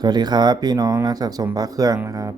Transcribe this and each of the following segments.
สวัสดีครับ พี่น้องนักสะสมพระเครื่องนะครับ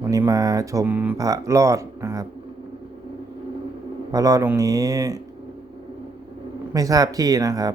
วันนี้มาชมพระรอดนะครับ พระรอดตรงนี้ ไม่ทราบที่นะครับ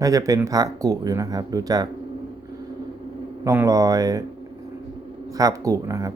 น่าจะเป็นพระกุอยู่นะครับ ดูจากร่องรอยคาบกุนะครับ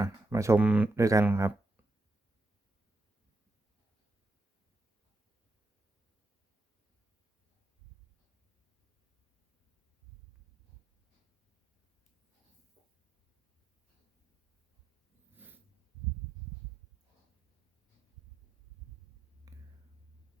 มามาชมด้วยกันครับ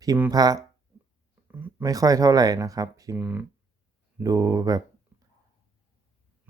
พิมพ์พระไม่ค่อยเท่าไหร่นะครับ พิมพ์ดูแบบ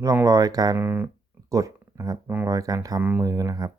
ร่องรอยการกด นะครับร่องรอยการทำมือนะครับ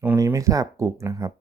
ตรงนี้ไม่ทราบกุนะครับ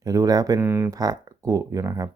แต่ดูแล้วเป็นพระกุอยู่นะครับ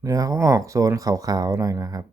เนื้อเขาออกโซนขาวๆหน่อยนะครับ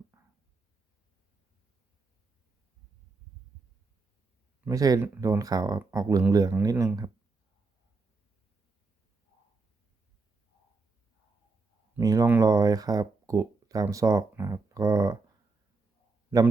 ไม่ใช่โดนขาวออกเหลืองๆนิดนึงครับ มีร่องรอยครับ กุตามซอกนะครับ ก็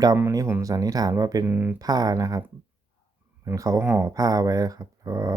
ดำๆอันนี้ผมสันนิษฐานว่าเป็นผ้านะครับ เหมือนเขาห่อผ้าไว้ครับ แล้วก็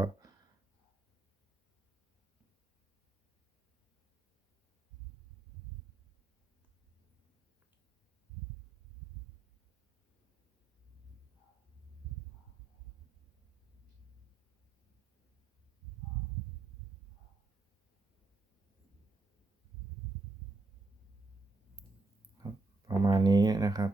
ประมาณนี้นะครับ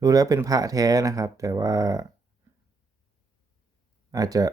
ดูแล้วเป็นพระแท้นะครับ แต่ว่า อาจจะ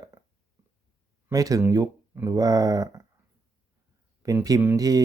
ไม่ถึงยุคหรือว่า เป็นพิมพ์ที่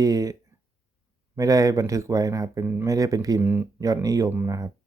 ไม่ได้บันทึกไว้นะครับ เป็นไม่ได้เป็นพิมพ์ยอดนิยมนะครับ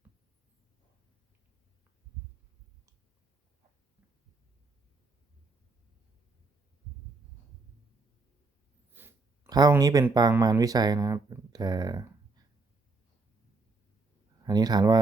พระองนี้เป็นปางมารวิชัยนะครับ แต่อันนี้ฐานว่า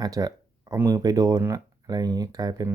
อาจจะเอามือไปโดนอะไรอย่างนี้กลายเป็น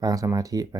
ปางสมาธิไป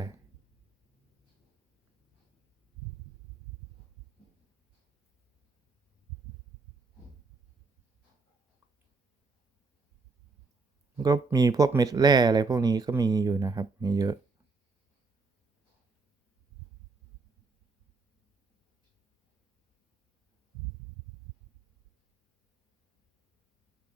ก็มีพวกเม็ดแร่อะไรพวกนี้ก็มีอยู่นะครับ มีเยอะ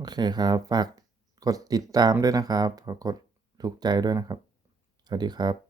โอเคครับ ฝากกดติดตามด้วยนะครับ ฝากกดถูกใจด้วยนะครับ สวัสดีครับ